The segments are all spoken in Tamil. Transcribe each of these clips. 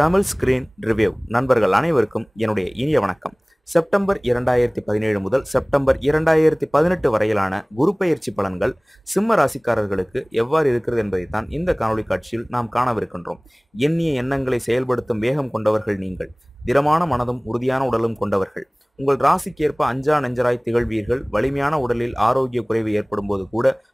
தமிழ் ஸ்கிரீன் ரிவ்யூ நண்பர்கள் அனைவருக்கும் என்னுடைய இனிய வணக்கம். செப்டம்பர் இரண்டாயிரத்தி பதினேழு முதல் செப்டம்பர் இரண்டாயிரத்தி பதினெட்டு வரையிலான குரு பயிற்சி பலன்கள் சிம்ம ராசிக்காரர்களுக்கு எவ்வாறு இருக்கிறது என்பதைத்தான் இந்த காணொலி காட்சியில் நாம் காணவிருக்கின்றோம். எண்ணிய எண்ணங்களை செயல்படுத்தும் வேகம் கொண்டவர்கள் நீங்கள். திடமான மனதும் உறுதியான உடலும் கொண்டவர்கள். உங்கள் ராசிக்கேற்ப அஞ்சா நெஞ்சராய் திகழ்வீர்கள். வலிமையான உடலில் ஆரோக்கிய குறைவு ஏற்படும் போது கூட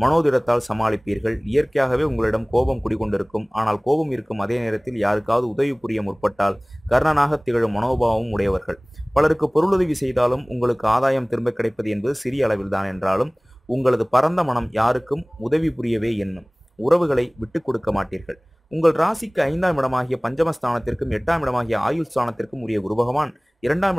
மனோதிடத்தால் சமாளிப்பீர்கள். இயற்கையாகவே உங்களிடம் கோபம் குடிகொண்டிருக்கும். ஆனால் கோபம் இருக்கும் அதே நேரத்தில் யாருக்காவது உதவி புரிய முற்பட்டால் கர்ணனாக திகழும் மனோபாவம் உடையவர்கள். பலருக்கு பொருளுதவி செய்தாலும் உங்களுக்கு ஆதாயம் திரும்ப கிடைப்பது என்பது சிறிய அளவில்தான் என்றாலும் உங்களது பரந்த மனம் யாருக்கும் உதவி புரியவே எண்ணும். உறவுகளை விட்டுக் கொடுக்க மாட்டீர்கள். உங்கள் ராசிக்கு ஐந்தாம் இடமாகிய பஞ்சமஸ்தானத்திற்கும் எட்டாம் இடமாகிய ஆயுள் ஸ்தானத்திற்கும் உரிய குரு பகவான் இரண்டாம்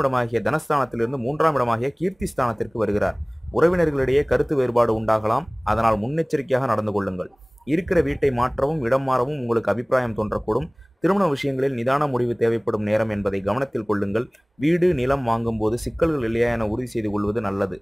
இடமாகிய தனஸ்தானத்திலிருந்து மூன்றாம் இடமாகிய கீர்த்தி ஸ்தானத்திற்கு வருகிறார். உறவினர்களிடையே கருத்து வேறுபாடு உண்டாகலாம். அதனால் முன்னெச்சரிக்கையாக நடந்து கொள்ளுங்கள். இருக்கிற வீட்டை மாற்றவும் இடம் மாறவும் உங்களுக்கு அபிப்பிராயம் தோன்றக்கூடும். திருமண விஷயங்களில் நிதான முடிவு தேவைப்படும் நேரம் என்பதை கவனத்தில் கொள்ளுங்கள். வீடு நிலம் வாங்கும் போது சிக்கல்கள் இல்லையா என உறுதி செய்து கொள்வது நல்லது.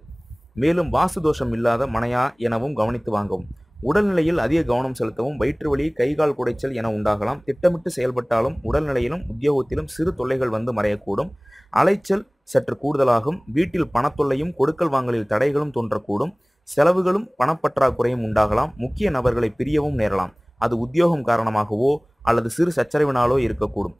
மேலும் வாசு தோஷம் இல்லாத மனையா எனவும் கவனித்து வாங்கவும். உடல்நிலையில் அதிக கவனம் செலுத்தவும் வயிற்று வலி கைகால் குடைச்சல் என உண்டாகலாம். திட்டமிட்டு செயல்பட்டாலும் உடல்நிலையிலும் உத்தியோகத்திலும் சிறு தொல்லைகள் வந்து மறையக்கூடும். அலைச்சல் சற்று கூடுதலாகும். வீட்டில் பணத்தொல்லையும் கொடுக்கல் வாங்கலில் தடைகளும் தோன்றக்கூடும். செலவுகளும் பணப்பற்றாக்குறையும் உண்டாகலாம். முக்கிய நபர்களை பிரியவும் நேரலாம். அது உத்தியோகம் காரணமாகவோ அல்லது சிறு சச்சரவினாலோ இருக்கக்கூடும்.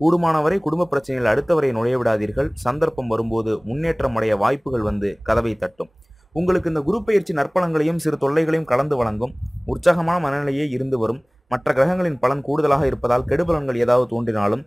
கூடுமானவரை குடும்ப பிரச்சனையில் அடுத்தவரை நுழைய விடாதீர்கள். சந்தர்ப்பம் வரும்போது முன்னேற்றம் அடைய வாய்ப்புகள் வந்து கதவை தட்டும். உங்களுக்கு இந்த குரு பயிற்சி நற்பலங்களையும் சிறு தொல்லைகளையும் கலந்து வழங்கும். உற்சாகமான மனநிலையே இருந்து வரும். மற்ற கிரகங்களின் பலன் கூடுதலாக இருப்பதால் கெடுபலன்கள் ஏதாவது தோன்றினாலும்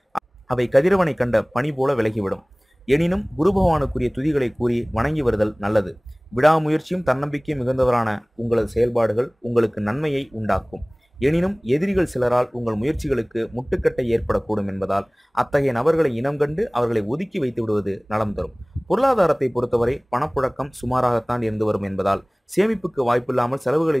அவை கதிரவனை கண்ட பனி போல விலகிவிடும். எனினும் குரு பகவானுக்குரிய துதிகளை கூறி வணங்கி வருதல் நல்லது. விடாமுயற்சியும் தன்னம்பிக்கையும் மிகுந்தவரான உங்களது செயல்பாடுகள் உங்களுக்கு நன்மையை உண்டாக்கும். எனினும் எதிரிகள் சிலரால் உங்கள் முயற்சிகளுக்கு முட்டுக்கட்டை ஏற்படக்கூடும் என்பதால் அத்தகைய நபர்களை இனம் கண்டு அவர்களை ஒதுக்கி வைத்து விடுவது நலம் தரும். பொருளாதாரத்தை பொறுத்தவரை பணப்புழக்கம் சுமாராகத்தான் இருந்து வரும் என்பதால் சேமிப்புக்கு வாய்ப்பில்லாமல் செலவுகளை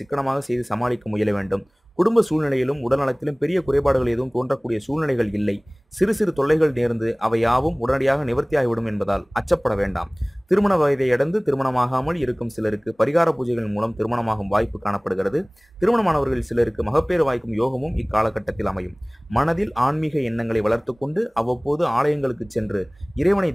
சிக்கனமாக செய்து சமாளிக்க முயல வேண்டும். குடும்ப சூழ்நிலையிலும் உடல்நலத்திலும் பெரிய குறைபாடுகள் எதுவும் தோன்றக்கூடிய சூழ்நிலைகள் இல்லை. சிறு சிறு தொல்லைகள் நேர்ந்து அவை யாவும் உடனடியாக நிவர்த்தியாகிவிடும் என்பதால் அச்சப்பட வேண்டாம். திருமண வயதை அடைந்து திருமணமாகாமல் இருக்கும் சிலருக்கு பரிகார பூஜைகள் மூலம் திருமணமாகும் வாய்ப்பு காணப்படுகிறது. திருமணமானவர்கள் சிலருக்கு மகப்பேறு வாய்க்கும் யோகமும் இக்காலகட்டத்தில் அமையும். மனதில் ஆன்மீக எண்ணங்களை வளர்த்து கொண்டு அவ்வப்போது ஆலயங்களுக்கு சென்று இறைவனை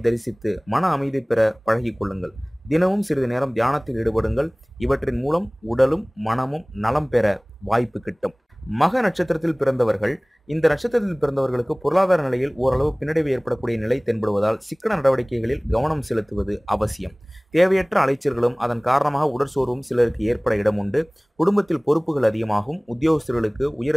தரிசித்து மன அமைதி பெற பழகிக் கொள்ளுங்கள். தினமும் சிறிது நேரம் தியானத்தில் ஈடுபடுங்கள். இவற்றின் மூலம் உடலும் மனமும் நலம் பெற வாய்ப்பு கிட்டும். மக நட்சத்திரத்தில் பிறந்தவர்கள் இந்த நட்சத்திரத்தில் பிறந்தவர்களுக்கு பொருளாதார நிலையில் ஓரளவு பின்னடைவு ஏற்படக்கூடிய நிலை தென்படுவதால் சிக்கன நடவடிக்கைகளில் கவனம் செலுத்துவது அவசியம். தேவையற்ற அலைச்சல்களும் அதன் காரணமாக உடற்சோர்வும் சிலருக்கு ஏற்பட இடம் உண்டு. குடும்பத்தில் பொறுப்புகள் அதிகமாகும். உத்தியோகஸ்தர்களுக்கு உயர்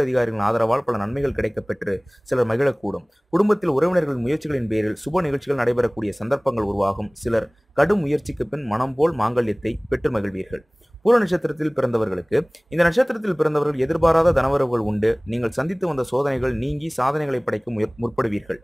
அதிகாரிகளின் ஆதரவால் பல நன்மைகள் கிடைக்கப்பெற்று சிலர் மகிழக்கூடும். குடும்பத்தில் உறவினர்கள் முயற்சிகளின் பேரில் சுப நிகழ்ச்சிகள் நடைபெறக்கூடிய சந்தர்ப்பங்கள் உருவாகும். சிலர் கடும் முயற்சிக்கு பின் மனம் போல் மாங்கல்யத்தை பெற்று மகிழ்வீர்கள் பூர நட்சத்திரத்தில் பிறந்தவர்களுக்கு இந்த நட்சத்திரத்தில் பிறந்தவர்கள் எதிர்பாராத தனவரவுகள் உண்டு. நீங்கள் சந்தித்து வந்த சோதனைகள் நீங்கி சாதனைகளை படைக்க முயற் முற்படுவீர்கள்.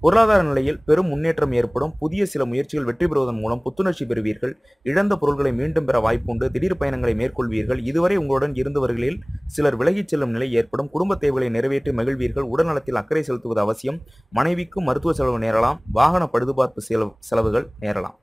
பொருளாதார நிலையில் பெரும் முன்னேற்றம் ஏற்படும். புதிய சில முயற்சிகள் வெற்றி பெறுவதன் மூலம் புத்துணர்ச்சி பெறுவீர்கள். இழந்த பொருட்களை மீண்டும் பெற வாய்ப்புண்டு. திடீர் பயணங்களை மேற்கொள்வீர்கள். இதுவரை உங்களுடன் இருந்தவர்களில் சிலர் விலகிச் செல்லும் நிலை ஏற்படும். குடும்ப தேவைகளை நிறைவேற்றி மகிழ்வீர்கள். உடல்நலத்தில் அக்கறை செலுத்துவது அவசியம். மனைவிக்கும் மருத்துவ செலவு நேரலாம். வாகன பழுதுபார்ப்பு செலவு செலவுகள் நேரலாம்.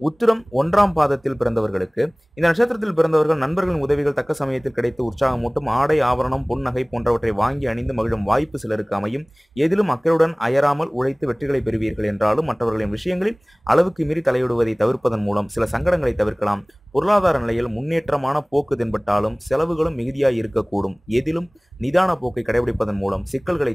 உத்திரம் ஒன்றாம் பாதத்தில் பிறந்தவர்களுக்கு இந்த நட்சத்திரத்தில் பிறந்தவர்கள் நண்பர்களின் உதவிகள் தக்க சமயத்தில் கிடைத்து உற்சாகமூட்டும் ஆடை ஆவரணம் பொன்னகை போன்றவற்றை வாங்கி அணிந்து மகிழும் வாய்ப்பு சிலருக்கு அமையும். எதிலும் அக்கறையுடன் அயராமல் உழைத்து வெற்றிகளை பெறுவீர்கள் என்றாலும் மற்றவர்களின் விஷயங்களில் அளவுக்கு மீறி தலையிடுவதை தவிர்ப்பதன் மூலம் சில சங்கடங்களை தவிர்க்கலாம். பொருளாதார நிலையில் முன்னேற்றமான போக்கு தென்பட்டாலும் செலவுகளும் மிகுதியாய் இருக்கக்கூடும். எதிலும் நிதான போக்கை கடைபிடிப்பதன் மூலம் சிக்கல்களை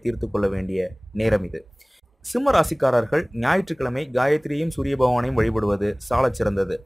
தீர்த்து கொள்ள வேண்டிய நேரம் இது. சிம்ம ராசிக்காரர்கள் ஞாயிற்றுக்கிழமை காயத்ரியும் சூரிய பகவானையும் வழிபடுவது சாலச் சிறந்தது.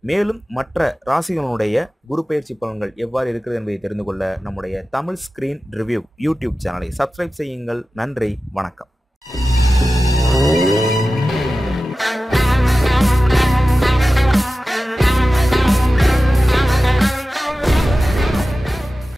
மேலும் மற்ற ராசிகளுடைய குரு பயிற்சி பலன்கள் எவ்வாறு இருக்கிறது என்பதை தெரிந்து கொள்ள நம்முடைய தமிழ் ஸ்கிரீன் ரிவ்யூ யூடியூப் சேனலை சப்ஸ்கிரைப் செய்யுங்கள். நன்றி வணக்கம்.